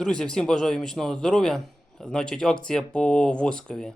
Друзі, всім бажаю міцного здоров'я. Значить, акція по воскові.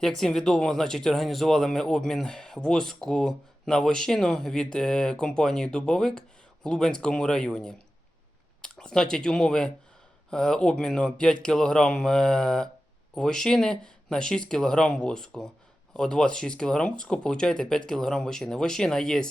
Як всім відомо, значить, організували ми обмін воску на вощину від е, компанії Дубовик в Лубенському районі. Значить, умови е, обміну 5 кг е, вощини на 6 кг воску. От вас 6 кг воску, получаєте 5 кг вощини. Вощина є,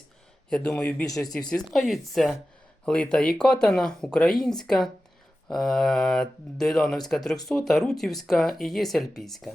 я думаю, в більшості всі знають. Це лита і катана, українська, е, Дедановська 300, Рутівська і є Альпійська,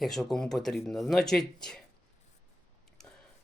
якщо кому потрібно. Значить,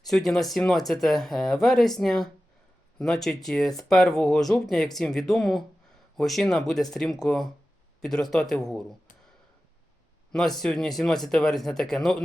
сьогодні у нас 17 е, вересня. Значить, е, з 1 жовтня, як всім відомо, вощина буде стрімко підростати вгору. У нас сьогодні 17 вересня таке но-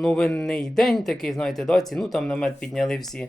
новинний день, такий, знаєте, да, ціну там на мед підняли всі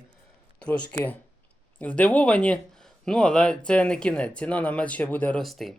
трошки здивовані. Ну, але це не кінець. Ціна на мед ще буде рости.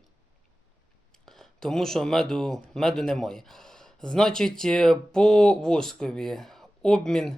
Тому що меду, меду немає. Значить, е, по воскові обмін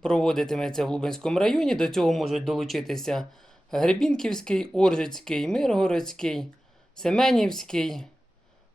проводитиметься в Лубенському районі. До цього можуть долучитися Гребінківський, Оржицький, Миргородський, Семенівський,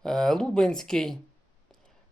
е, Лубенський,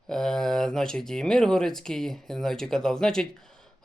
е, значить, і Миргородський, не знаю, чи казав. Значить,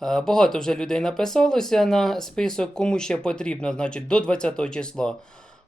багато вже людей написалося на список, кому ще потрібно, значить, до 20 числа.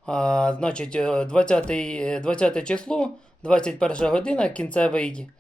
А, значить, е, 20, е, 20 число, 21 година, кінцевий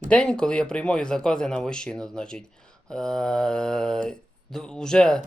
день, коли я приймаю закази на вощину. Значить, е, вже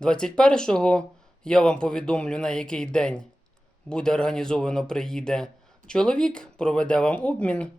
21-го я вам повідомлю, на який день буде організовано, приїде чоловік, проведе вам обмін. Е,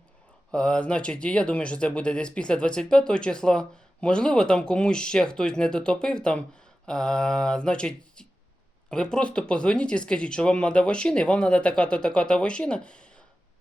значить, я думаю, що це буде десь після 25 числа. Можливо, там комусь ще хтось не дотопив. Там, е, значить, ви просто позвоніть і скажіть, що вам треба вощина, і вам треба така-то, така-то вощина.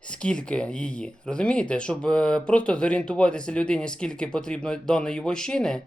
Скільки її? Розумієте? Щоб е, просто зорієнтуватися людині, скільки потрібно даної вощини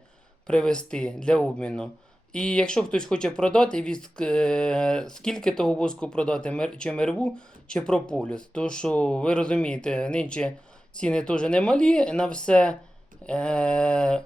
привезти для обміну. І якщо хтось хоче продати, віск, е, скільки того воску продати, чи мерву, чи прополіс. То що ви розумієте, нинче ціни теж немалі на все. Е,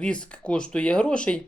віск коштує грошей.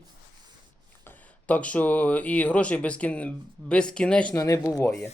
Так що і грошей безкін... безкінечно не буває.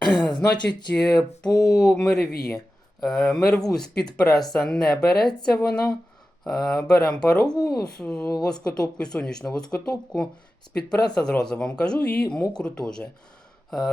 Значить, е, по мерві. Е, Мерву з-під преса не береться вона. Е, Беремо парову воскотопку і сонячну воскотопку. З-під преса зразу вам кажу, і мокру теж. Е,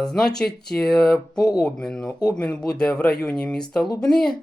Значить, е, по обміну. Обмін буде в районі міста Лубни.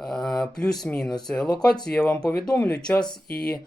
Е, Плюс-мінус. Локацію я вам повідомлю, час і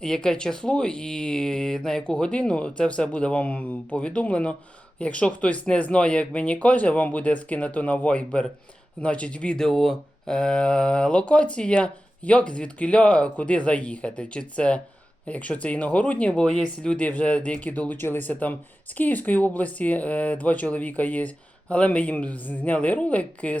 яке число і на яку годину, це все буде вам повідомлено. Якщо хтось не знає, як мені каже, вам буде скинуто на Viber, значить, відео е, локація, як звідкиля куди заїхати. Чи це, якщо це іногородні, бо є люди, вже деякі долучилися там з Київської області, е, два чоловіка є. Але ми їм зняли ролик, е,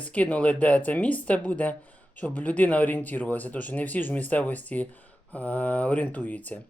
скинули, де це місце буде, щоб людина орієнтувалася, тому що не всі ж в місцевості е, орієнтуються.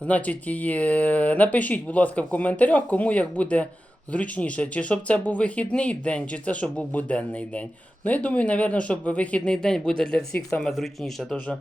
Значить, є... напишіть, будь ласка, в коментарях, кому як буде зручніше, чи щоб це був вихідний день, чи це щоб був буденний день. Ну, я думаю, напевно, щоб вихідний день буде для всіх саме зручніше, тому що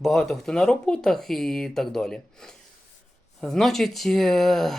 багато хто на роботах і так далі. Значить, е,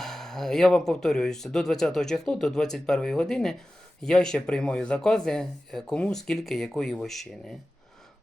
я вам повторююся, до 20 числа, до 21 години я ще приймаю закази, е, кому скільки якої вощини.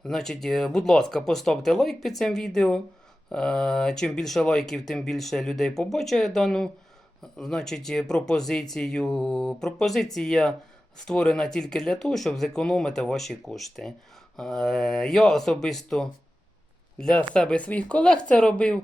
Значить, е, будь ласка, поставте лайк під цим відео. Чим більше лайків, тим більше людей побачить дану значить, пропозицію. Пропозиція створена тільки для того, щоб зекономити ваші кошти. Я особисто для себе своїх колег це робив.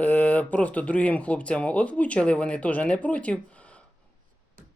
Е, Просто другим хлопцям озвучили, вони теж не проти.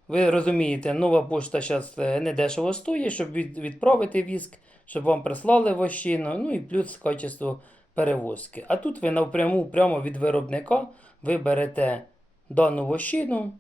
Ви розумієте, нова пошта зараз не дешево стоїть, щоб відправити віск, щоб вам прислали вощину, ну і плюс качество перевозки. А тут ви напряму прямо від виробника ви берете дану вощину.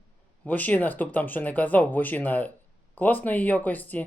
Вощина, хто б там що не казав, вощина класної якості.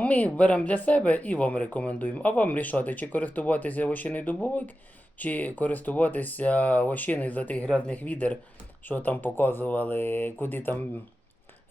Ми беремо для себе і вам рекомендуємо. А вам рішати, чи користуватися вощиною дубовик, чи користуватися вощиною за тих грязних відер, що там показували, куди там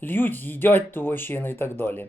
льють, їдять ту вощину і так далі.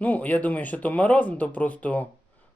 Ну, я думаю, що то маразм, то просто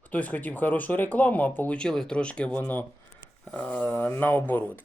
хтось хотів хорошу рекламу, а вийшло трошки воно е, наоборот.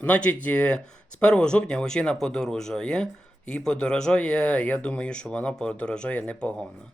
Значить, е, з 1 жовтня вощина подорожає. І подорожає, я думаю, що вона подорожає непогано.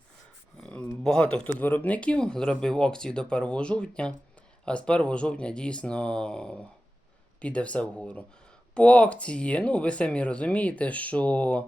Багато хто з виробників зробив акцію до 1 жовтня, а з 1 жовтня дійсно піде все вгору. По акції, ну ви самі розумієте, що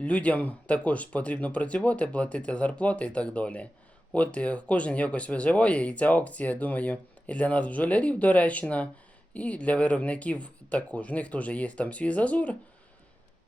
людям також потрібно працювати, платити зарплати і так далі. От е, кожен якось виживає, і ця акція, думаю, і для нас бджолярів доречна, і для виробників також. В них теж є там свій зазор,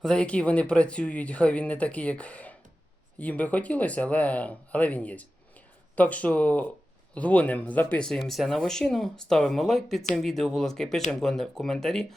за який вони працюють. Хай він не такий, як їм би хотілося, але, але він є. Так що дзвонимо, записуємося на вощину, ставимо лайк під цим відео, будь ласка, пишемо в коментарі,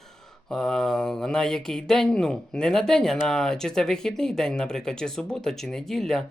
на який день, ну, не на день, а на чи це вихідний день, наприклад, чи субота, чи неділя,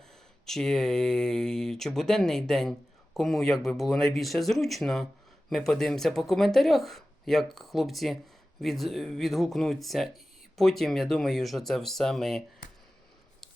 чи, чи буденний день, кому як би було найбільше зручно. Ми подивимося по коментарях, як хлопці від, відгукнуться. І потім, я думаю, що це все ми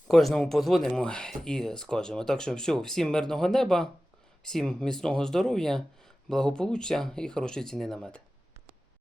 кожному подзвонимо і скажемо. Так що все, всім мирного неба, всім міцного здоров'я, благополуччя і хорошої ціни на мед.